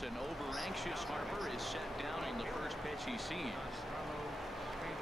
outs. An over-anxious Harper is set down on the first pitch he sees.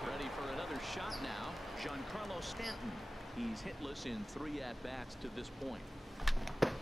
Ready for another shot now. Giancarlo Stanton. He's hitless in three at-bats to this point.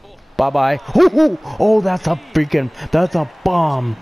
Oh, Bye bye. Oh, oh, that's a freaking, that's a bomb.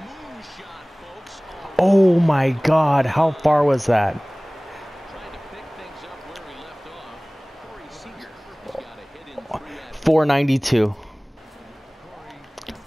Oh, my god, how far was that? trying to pick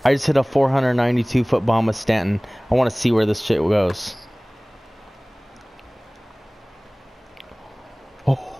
I just hit a 492 foot bomb with Stanton. I want to see where this shit goes. Oh.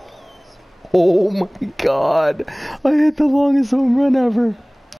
oh my god. I hit the longest home run ever.